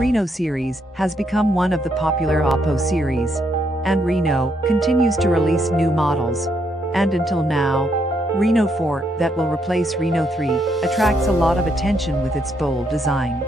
Reno series has become one of the popular Oppo series. And Reno continues to release new models. And until now, Reno 4, that will replace Reno 3, attracts a lot of attention with its bold design.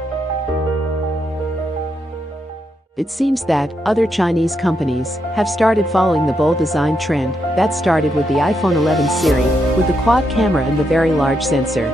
It seems that other Chinese companies have started following the bold design trend that started with the iPhone 11 series with the quad camera and the very large sensor.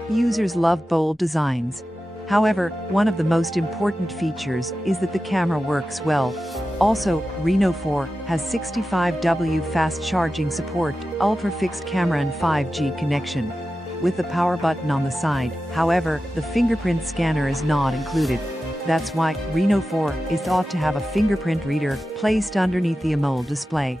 Users love bold designs. However, one of the most important features is that the camera works well. Also, Reno 4 has 65W fast charging support, ultra fixed camera and 5G connection. With the power button on the side, however, the fingerprint scanner is not included. That's why Reno 4 is thought to have a fingerprint reader placed underneath the AMOLED display.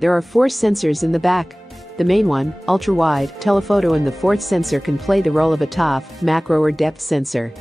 There are four sensors in the back. The main one, ultra-wide, telephoto and the fourth sensor can play the role of a TOF, macro or depth sensor.